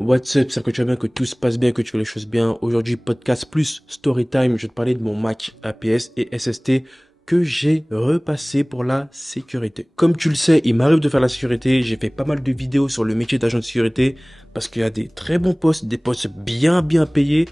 What's up, c'est que tu vas bien, que tout se passe bien, que tu fais les choses bien. Aujourd'hui, podcast plus story time. Je vais te parler de mon Mac APS et SST que j'ai repassé pour la sécurité. Comme tu le sais, il m'arrive de faire la sécurité. J'ai fait pas mal de vidéos sur le métier d'agent de sécurité parce qu'il y a des très bons postes, des postes bien bien payés.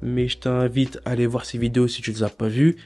Mais je t'invite à aller voir ces vidéos si tu les as pas vues.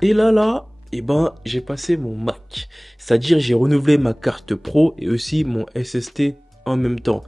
Et là, là, eh ben, j'ai passé mon Mac. C'est-à-dire, j'ai renouvelé ma carte pro et aussi mon SST en même temps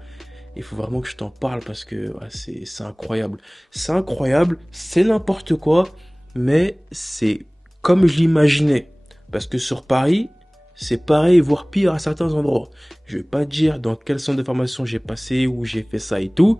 il faut vraiment que je t'en parle parce que c'est incroyable. C'est incroyable, c'est n'importe quoi, mais c'est comme je l'imaginais. Parce que sur Paris, c'est pareil, voire pire à certains endroits. Je vais pas dire dans quel centre de formation j'ai passé, où j'ai fait ça et tout,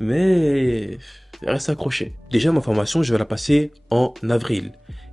mais reste accroché. Déjà, ma formation, je vais la passer en avril.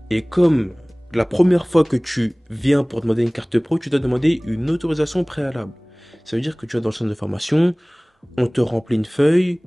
Et comme la première fois que tu viens pour demander une carte pro, tu dois demander une autorisation préalable. Ça veut dire que tu vas dans le centre de formation, on te remplit une feuille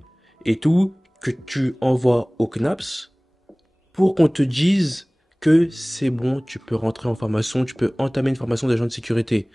et tout que tu envoies au CNAPS pour qu'on te dise que c'est bon, tu peux rentrer en formation, tu peux entamer une formation d'agent de sécurité.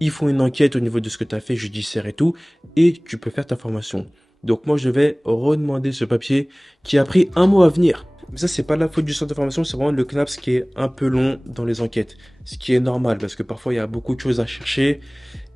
Ils font une enquête au niveau de ce que tu as fait judiciaire et tout, et tu peux faire ta formation. Donc moi je vais redemander ce papier qui a pris un mois à venir. Mais ça c'est pas la faute du centre de formation, c'est vraiment le CNAPS qui est un peu long dans les enquêtes. Ce qui est normal parce que parfois il y a beaucoup de choses à chercher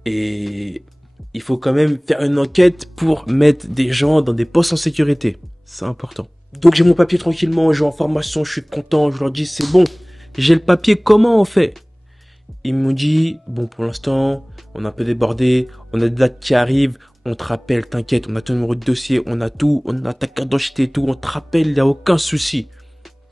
et il faut quand même faire une enquête pour mettre des gens dans des postes en sécurité. C'est important. Donc j'ai mon papier tranquillement, je en formation, je suis content, je leur dis c'est bon, j'ai le papier, comment on fait? Ils m'ont dit, bon pour l'instant, on a un peu débordé, on a des dates qui arrivent, on te rappelle, t'inquiète, on a ton numéro de dossier, on a tout, on a ta carte d'identité tout, on te rappelle, il n'y a aucun souci.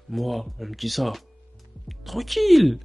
Moi, on me dit ça. Tranquille.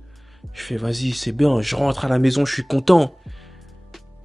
Je fais, vas-y, c'est bien, je rentre à la maison, je suis content.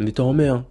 Mais t'en remets, hein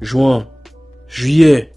juin, juillet,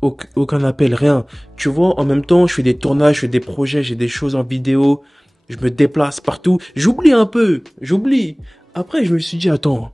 aucun appel, rien. Tu vois, en même temps, je fais des tournages, je fais des projets, j'ai des choses en vidéo, je me déplace partout. J'oublie un peu, j'oublie. Après, je me suis dit, attends,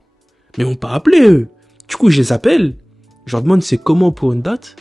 mais on pas appelé eux. Du coup, je les appelle, je leur demande c'est comment pour une date,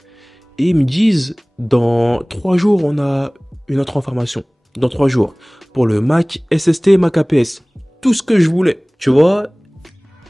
et ils me disent, dans trois jours, on a une autre information. Dans trois jours. Pour le Mac SST Mac APS. Tout ce que je voulais. Tu vois,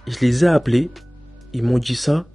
je les ai appelés, ils m'ont dit ça.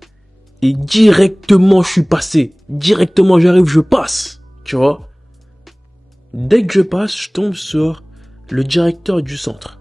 Et directement, je suis passé. Directement, j'arrive, je passe. Tu vois Dès que je passe, je tombe sur le directeur du centre.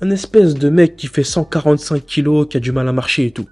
Un espèce de mec qui fait 145 kilos, qui a du mal à marcher et tout.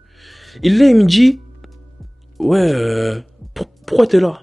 Il là, il me dit, ouais, euh, pourquoi t'es là?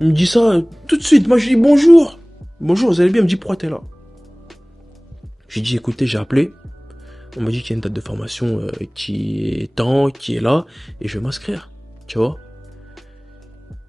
Il me dit ça tout de suite. Moi, je dis bonjour. Bonjour, vous allez bien? Il me dit, pourquoi t'es là? J'ai dit, écoutez, j'ai appelé. On m'a dit qu'il y a une date de formation euh, qui est temps, qui est là, et je vais m'inscrire. Tu vois?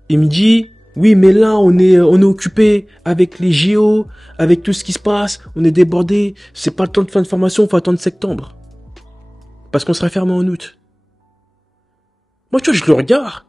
Il me dit, oui, mais là, on est, on est occupé avec les JO, avec tout ce qui se passe, on est débordé, c'est pas le temps de fin de formation, faut attendre septembre. Parce qu'on sera fermé en août. Moi, tu vois, je le regarde.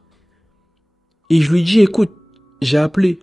Et je lui dis, écoute, j'ai appelé.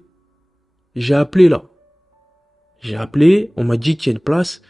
J'ai appelé là. J'ai appelé, on m'a dit qu'il y a une place.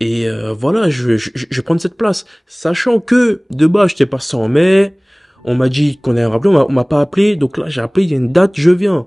Et euh, voilà, je, je, je, vais prendre cette place. Sachant que de bas, je t'ai passé en mai. On m'a dit qu'on allait me rappeler, on m'a pas appelé. Donc là, j'ai appelé, il y a une date, je viens.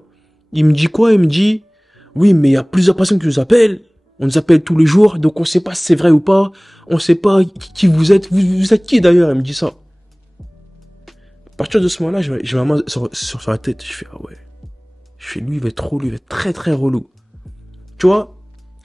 Il me dit quoi? Il me dit, oui, mais il y a plusieurs personnes qui nous appellent. On nous appelle tous les jours, donc on sait pas si c'est vrai ou pas. On sait pas qui vous êtes. Vous, vous êtes qui d'ailleurs? Il me dit ça. À partir de ce moment-là, je, je main sur, sur, sur la tête. Je fais, ah ouais. Je fais, lui, il va être trop, lui, il va être très, très relou. Tu vois?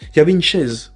Il y avait une chaise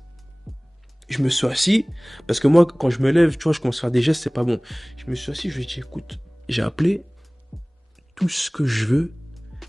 je me suis assis, parce que moi, quand je me lève, tu vois, je commence à faire des gestes, c'est pas bon. Je me suis assis, je lui ai dit, écoute, j'ai appelé, tout ce que je veux,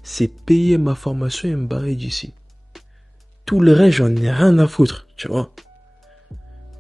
c'est payer ma formation et me barrer d'ici. Tout le reste, j'en ai rien à foutre, tu vois.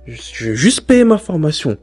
Je veux juste payer ma formation.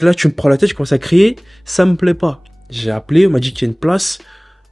Là, tu me prends la tête, je commence à crier, ça me plaît pas. J'ai appelé, on m'a dit qu'il y a une place,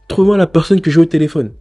trouve-moi la personne que j'ai au téléphone.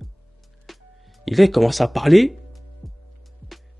Il commence à parler,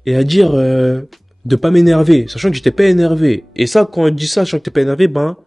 et à dire, euh, de pas m'énerver, sachant que j'étais pas énervé. Et ça, quand on dit ça, sachant que t'es pas énervé, ben,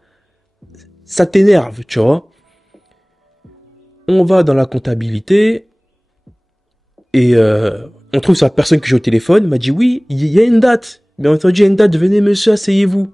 ça t'énerve, tu vois. On va dans la comptabilité et euh, on trouve la personne que j'ai au téléphone, m'a dit oui, il y a une date. Bien entendu, il y a une date, venez monsieur, asseyez-vous.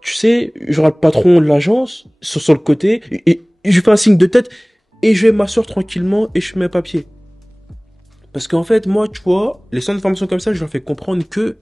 Tu sais, j'aurai le patron de l'agence sur, le côté et, je fais un signe de tête et je vais m'asseoir tranquillement et je mets un papier. Parce qu'en fait, moi, tu vois, les centres de formation comme ça, je leur fais comprendre que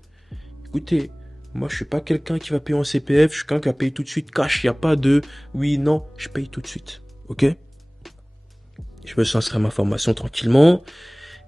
écoutez, Moi, je suis pas quelqu'un qui va payer en CPF, je suis quelqu'un qui va payer tout de suite cash. Il n'y a pas de oui, non, je paye tout de suite. Ok? Je me inscrit à ma formation tranquillement.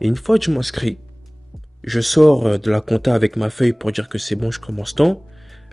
Et une fois que je m'inscris, je sors euh, de la compta avec ma feuille pour dire que c'est bon, je commence tant.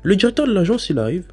Le directeur de l'agence, il arrive.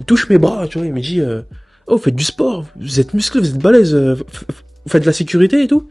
Il touche mes bras, tu vois, il me dit euh, Oh, faites du sport, vous êtes musclé, vous êtes balèze, euh, vous faites de la sécurité et tout.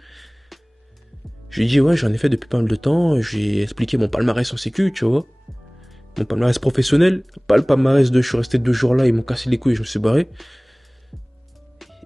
Je lui ai dit Ouais, j'en ai fait depuis pas mal de temps, j'ai expliqué mon palmarès en sécu, tu vois. Mon palmarès professionnel, pas le palmarès de je suis resté deux jours là, ils m'ont cassé les couilles, je me suis barré.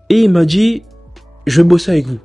Et il m'a dit Je vais bosser avec vous.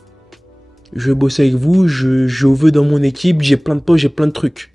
Je vais bosser avec vous, je, je veux dans mon équipe, j'ai plein de postes, j'ai plein de trucs.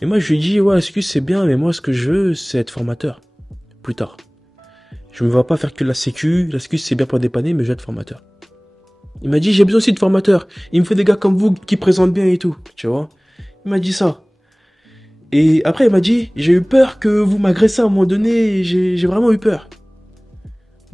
Et moi, je lui ai dit, ouais, excuse, c'est bien, mais moi, ce que je veux, c'est être formateur. Plus tard. Je me vois pas faire que la sécu. La sécu, c'est bien pour dépanner, mais je veux être formateur. Il m'a dit, j'ai besoin aussi de formateurs. Il me faut des gars comme vous qui présentent bien et tout. Tu vois? Il m'a dit ça. Et après, il m'a dit, j'ai eu peur que vous m'agressez à un moment donné. J'ai, vraiment eu peur.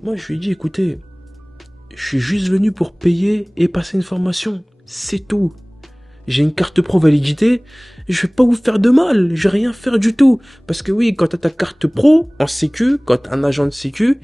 Moi, je lui ai dit, écoutez, je suis juste venu pour payer et passer une formation. C'est tout. J'ai une carte pro validité. Je vais pas vous faire de mal. Je vais rien faire du tout. Parce que oui, quand t'as ta carte pro en sécu, quand t'as un agent de sécu,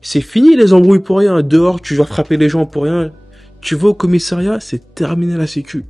c'est fini les embrouilles pour rien. Dehors, tu vas frapper les gens pour rien. Tu vas au commissariat, c'est terminé la sécu.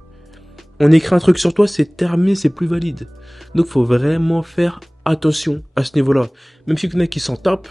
On écrit un truc sur toi, c'est terminé, c'est plus valide. Donc faut vraiment faire attention à ce niveau-là. Même si y en a qui s'en tapent,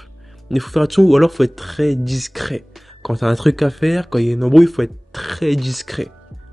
il faut faire attention ou alors faut être très discret. Quand t'as un truc à faire, quand il y a une embrouille, il faut être très discret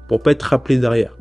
pour pas être rappelé derrière.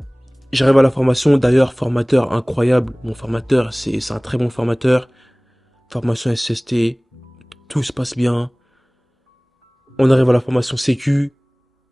J'arrive à la formation, d'ailleurs, formateur incroyable. Mon formateur, c'est un très bon formateur. Formation SST, tout se passe bien. On arrive à la formation sécu.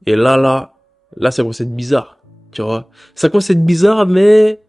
Et là, là, là, ça commence à être bizarre. Tu vois. Ça commence à être bizarre, mais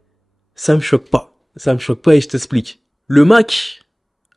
ça me choque pas. Ça me choque pas et je t'explique. Le Mac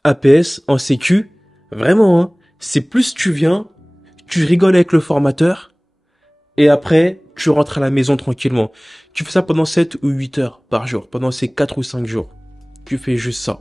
APS en sécu, vraiment, hein, c'est plus tu viens, tu rigoles avec le formateur, et après, tu rentres à la maison tranquillement. Tu fais ça pendant 7 ou 8 heures par jour, pendant ces 4 ou 5 jours. Tu fais juste ça.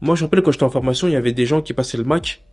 Moi, je rappelle quand j'étais en formation, il y avait des gens qui passaient le Mac.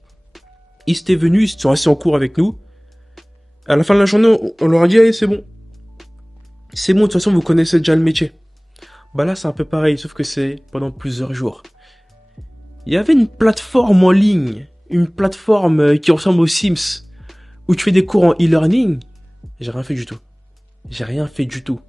Ils étaient venus, ils sont assis en cours avec nous. À la fin de la journée, on leur a dit, allez, c'est bon. C'est bon, de toute façon, vous connaissez déjà le métier. Bah là, c'est un peu pareil, sauf que c'est pendant plusieurs jours. Il y avait une plateforme en ligne, une plateforme euh, qui ressemble aux Sims, où tu fais des cours en e-learning. J'ai rien fait du tout. J'ai rien fait du tout.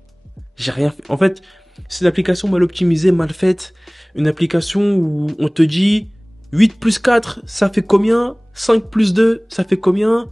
J'ai rien fait. En fait, c'est une application mal optimisée, mal faite. Une application où on te dit 8 plus 4, ça fait combien? 5 plus 2, ça fait combien?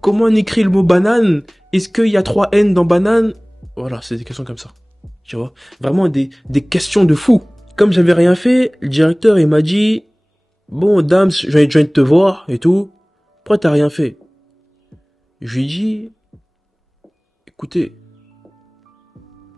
Comment on écrit le mot banane? Est-ce qu'il y a 3 N dans banane? Voilà, c'est des questions comme ça. Tu vois? Vraiment des, des questions de fou. Comme j'avais rien fait, le directeur, il m'a dit, bon, Dams, je viens de te voir et tout. Pourquoi t'as rien fait? Je lui ai dit, écoutez,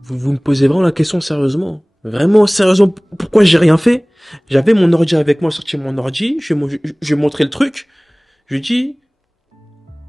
vous, me posez vraiment la question sérieusement. Vraiment sérieusement, pourquoi j'ai rien fait? J'avais mon ordi avec moi, sorti mon ordi, je vais montrer le truc. Je dis,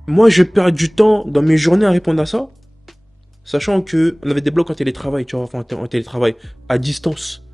moi je perds du temps dans mes journées à répondre à ça, sachant que on avait des blocs en télétravail, tu vois, enfin en télétravail, à distance.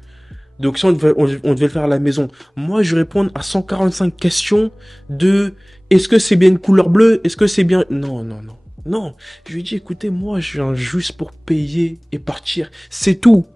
Donc si on devait, on, devait le faire à la maison, moi je réponds à 145 questions de est-ce que c'est bien une couleur bleue, est-ce que c'est bien... Non, non, non. Non, je lui ai dit, écoutez, moi, je viens juste pour payer et partir. C'est tout.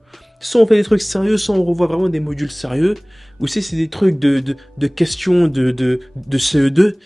Soit on fait des trucs sérieux, soit on revoit vraiment des modules sérieux. Ou si c'est des trucs de, de, questions de, de, de CE2,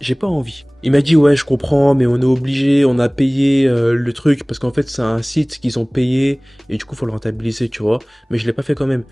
j'ai pas envie. Il m'a dit, ouais, je comprends, mais on est obligé, on a payé euh, le truc, parce qu'en fait, c'est un site qu'ils ont payé, et du coup, faut le rentabiliser, tu vois. Mais je l'ai pas fait quand même.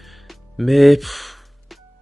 Mais,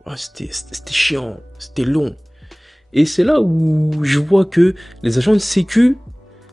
oh, c'était, c'était chiant, c'était long. Et c'est là où je vois que les agents de sécu,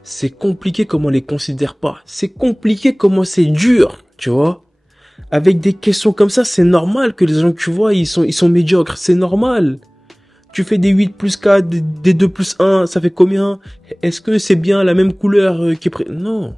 c'est compliqué comment on les considère pas. C'est compliqué comment c'est dur, tu vois. Avec des questions comme ça, c'est normal que les gens que tu vois, ils sont, ils sont médiocres. C'est normal. Tu fais des 8 plus 4, des 2 plus 1, ça fait combien? Est-ce que c'est bien la même couleur euh, qui est. Non.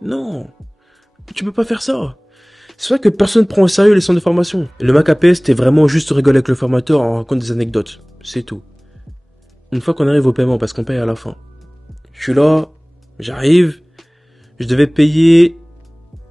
Non. Tu peux pas faire ça. C'est vrai que personne ne prend au sérieux les centres de formation. Le Mac APS, c'était vraiment juste rigoler avec le formateur en racontant des anecdotes. C'est tout. Une fois qu'on arrive au paiement, parce qu'on paye à la fin. Je suis là, j'arrive, je devais payer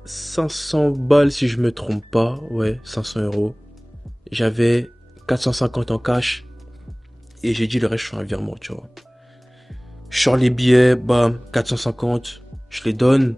500 balles si je me trompe pas, ouais, 500 euros. J'avais 450 en cash et j'ai dit le reste je fais un virement, tu vois. Je sors les billets, bam, 450, je les donne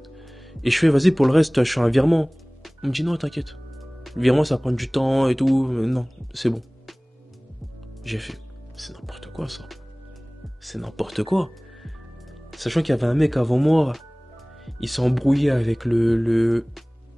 et je fais vas-y pour le reste je fais un virement. On me dit non t'inquiète, virement ça prend du temps et tout. Non, c'est bon. J'ai fait, c'est n'importe quoi ça. C'est n'importe quoi. Sachant qu'il y avait un mec avant moi, il s'est embrouillé avec le, le,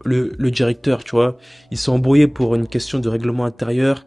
le, directeur, tu vois. Il s'est embrouillé pour une question de règlement intérieur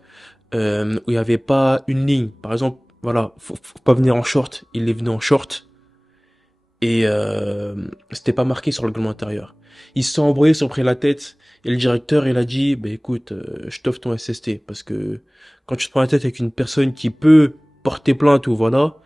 euh, où il n'y avait pas une ligne. Par exemple, voilà, faut, pas venir en short. Il est venu en short et euh, c'était pas marqué sur le règlement intérieur. Ils se sont embrouillés, pris la tête et le directeur il a dit, bah écoute, euh, je t'offre ton SST parce que quand tu te prends la tête avec une personne qui peut porter plainte ou voilà,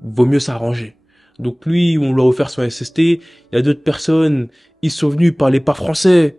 vaut mieux s'arranger. Donc lui, on lui a offert son SST. Il y a d'autres personnes, ils sont venus, parler pas français.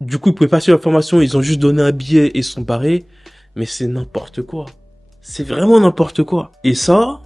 Du coup, ils pouvaient passer la formation, ils ont juste donné un billet et sont barrés. Mais c'est n'importe quoi. C'est vraiment n'importe quoi. Et ça,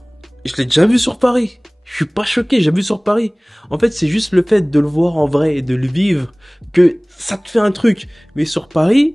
je l'ai déjà vu sur Paris. Je suis pas choqué, j'ai vu sur Paris. En fait, c'est juste le fait de le voir en vrai et de le vivre que ça te fait un truc. Mais sur Paris,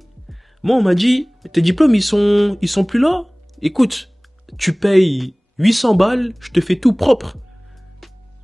moi, on m'a dit, tes diplômes, ils sont, ils sont plus là. Écoute, tu payes 800 balles, je te fais tout propre.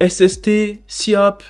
SST, SIAP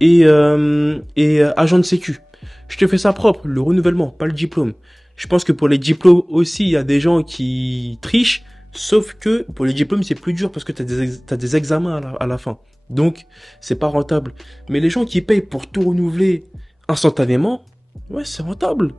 et, euh, euh, agent de sécu. Je te fais ça propre, le renouvellement, pas le diplôme. Je pense que pour les diplômes aussi, il y a des gens qui trichent, sauf que pour les diplômes, c'est plus dur parce que tu as des, examens à la, à fin. Donc, c'est pas rentable. Mais les gens qui payent pour tout renouveler instantanément, ouais, c'est rentable.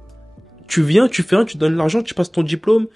Tu viens, tu fais un, tu donnes l'argent, tu passes ton diplôme,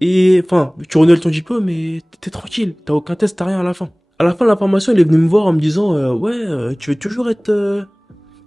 et enfin, tu renouvelles ton diplôme et t'es tranquille. T'as aucun test, t'as rien à la fin. À la fin de la formation, il est venu me voir en me disant, euh, ouais, euh, tu veux toujours être euh,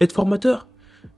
être formateur?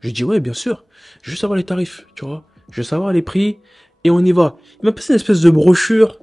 Je dis ouais, bien sûr. Je veux savoir les tarifs, tu vois. Je veux savoir les prix et on y va. Il m'a passé une espèce de brochure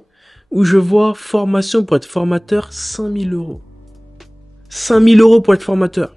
où je vois formation pour être formateur 5000 euros. 5000 euros pour être formateur.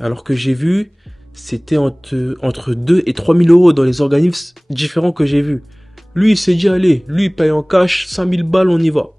Alors que j'ai vu, c'était entre, entre 2 et 3000 euros dans les organismes différents que j'ai vus. Lui, il s'est dit, allez, lui, il paye en cash 5000 balles, on y va.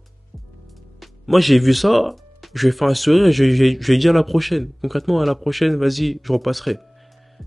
Moi, j'ai vu ça, je vais faire un sourire et je, vais dire à la prochaine. Concrètement, à la prochaine, vas-y, je repasserai.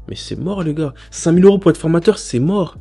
Mais c'est mort, les gars. 5000 euros pour être formateur, c'est mort.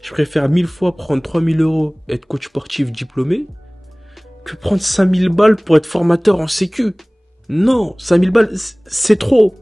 Je préfère mille fois prendre 3000 euros être coach sportif diplômé que prendre 5000 balles pour être formateur en sécu. Non, 5000 balles, c'est trop.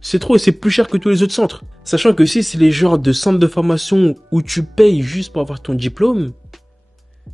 C'est trop et c'est plus cher que tous les autres centres. Sachant que si c'est les genres de centres de formation où tu payes juste pour avoir ton diplôme,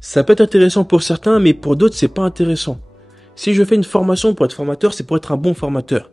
ça peut être intéressant pour certains, mais pour d'autres, c'est pas intéressant. Si je fais une formation pour être formateur, c'est pour être un bon formateur.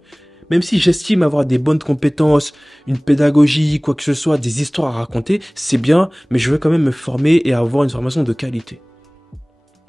Même si j'estime avoir des bonnes compétences, une pédagogie, quoi que ce soit, des histoires à raconter, c'est bien, mais je veux quand même me former et avoir une formation de qualité.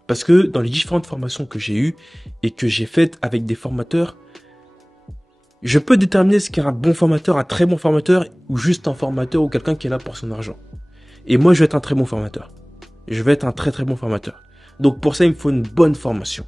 Parce que dans les différentes formations que j'ai eues et que j'ai faites avec des formateurs, je peux déterminer ce qu'est un bon formateur, un très bon formateur, ou juste un formateur ou quelqu'un qui est là pour son argent. Et moi, je vais être un très bon formateur. Je vais être un très très bon formateur. Donc pour ça, il me faut une bonne formation.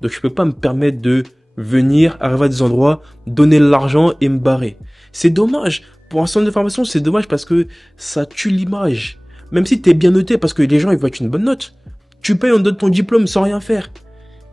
Donc je peux pas me permettre de venir, arriver à des endroits, donner l'argent et me barrer. C'est dommage. Pour un centre de formation, c'est dommage parce que ça tue l'image. Même si tu es bien noté parce que les gens, ils voient une bonne note. Tu payes, on donne ton diplôme sans rien faire.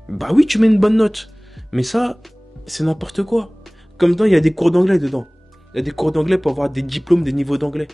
Bah oui, tu mets une bonne note. Mais ça, c'est n'importe quoi. Comme dedans, il y a des cours d'anglais dedans. Il y a des cours d'anglais pour avoir des diplômes, des niveaux d'anglais.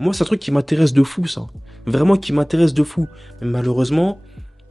Moi, c'est un truc qui m'intéresse de fou, ça. Vraiment qui m'intéresse de fou. Mais malheureusement,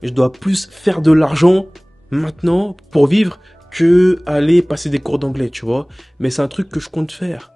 je dois plus faire de l'argent maintenant pour vivre que aller passer des cours d'anglais, tu vois. Mais c'est un truc que je compte faire.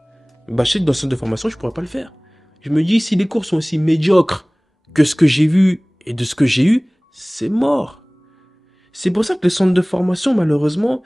Bah, je sais que dans le centre de formation, je pourrais pas le faire. Je me dis, si les cours sont aussi médiocres que ce que j'ai vu et de ce que j'ai eu, c'est mort. C'est pour ça que les centres de formation, malheureusement,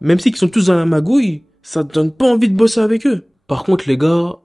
même s'ils sont tous dans la magouille, ça te donne pas envie de bosser avec eux. Par contre, les gars,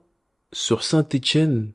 sur Saint-Etienne,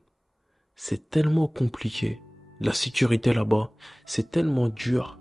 c'est tellement compliqué. La sécurité là-bas, c'est tellement dur.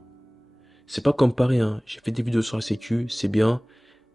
C'est pas comme Paris, hein. J'ai fait des vidéos sur la sécu, c'est bien,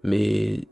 mais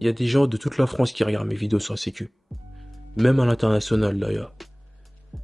il y a des gens de toute la France qui regardent mes vidéos sur la sécu. Même à l'international d'ailleurs.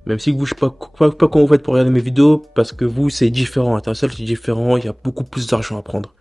Même si vous, je sais pas, pas, pas comment vous faites pour regarder mes vidéos, parce que vous, c'est différent. International, c'est différent, il y a beaucoup plus d'argent à prendre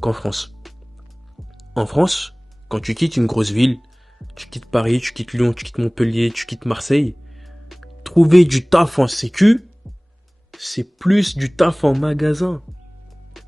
qu'en France. En France, quand tu quittes une grosse ville, tu quittes Paris, tu quittes Lyon, tu quittes Montpellier, tu quittes Marseille, trouver du taf en sécu, c'est plus du taf en magasin.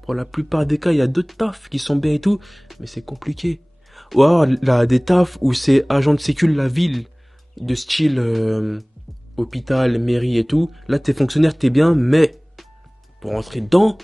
Pour la plupart des cas, il y a d'autres tafs qui sont bien et tout, mais c'est compliqué. Ou alors, là, des tafs où c'est agent de sécu la ville, de style euh, hôpital, mairie et tout. Là, t'es fonctionnaire, t'es bien, mais pour rentrer dedans,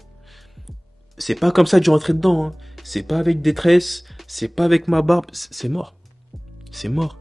c'est pas comme ça que je rentrer dedans. Hein. C'est pas avec détresse, c'est pas avec ma barbe, c'est mort. C'est mort.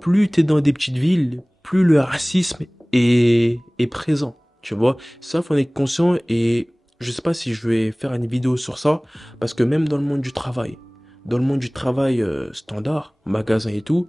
plus t'es dans des petites villes, plus le racisme est, est présent. Tu vois, ça faut en être conscient et je sais pas si je vais faire une vidéo sur ça parce que même dans le monde du travail, dans le monde du travail euh, standard, magasin et tout,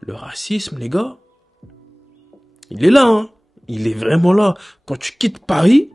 le racisme, les gars, il est là, hein. Il est vraiment là. Quand tu quittes Paris,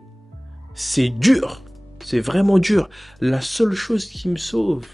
c'est dur. C'est vraiment dur. La seule chose qui me sauve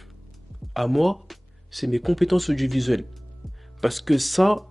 à moi, c'est mes compétences audiovisuelles. Parce que ça,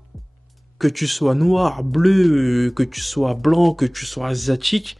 que tu sois noir, bleu, que tu sois blanc, que tu sois asiatique,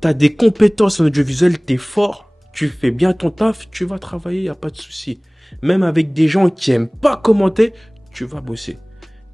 t'as des compétences en audiovisuel, t'es fort, tu fais bien ton taf, tu vas travailler, y a pas de souci. Même avec des gens qui aiment pas commenter, tu vas bosser.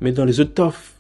Mais dans les autres tafs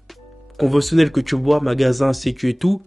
conventionnels que tu vois, magasin, sécu et tout,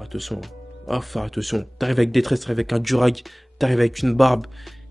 attention. Ah, fais attention. T'arrives avec des tresses, t'arrives avec un durag, t'arrives avec une barbe.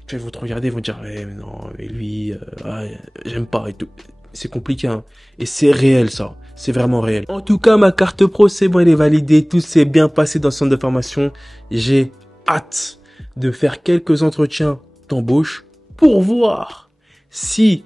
Tu vas te regarder, ils vont dire, eh, mais non, mais lui, euh, j'aime pas et tout. C'est compliqué, hein. Et c'est réel, ça. C'est vraiment réel. En tout cas, ma carte pro, c'est bon, elle est validée. Tout s'est bien passé dans le centre de formation. J'ai hâte de faire quelques entretiens d'embauche pour voir si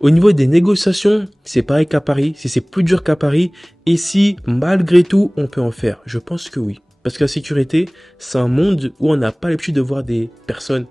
au niveau des négociations, c'est pareil qu'à Paris, si c'est plus dur qu'à Paris, et si malgré tout, on peut en faire. Je pense que oui. Parce que la sécurité, c'est un monde où on n'a pas l'habitude de voir des personnes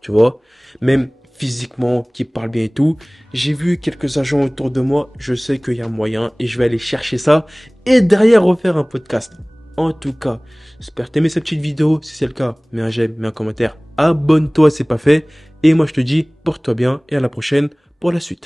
Tu vois Même physiquement, qui parlent bien et tout. J'ai vu quelques agents autour de moi. Je sais qu'il y a moyen et je vais aller chercher ça. Et derrière refaire un podcast. En tout cas, j'espère t'aimer cette petite vidéo. Si c'est le cas, mets un j'aime, mets un commentaire. Abonne-toi si c'est pas fait. Et moi, je te dis, porte-toi bien et à la prochaine pour la suite.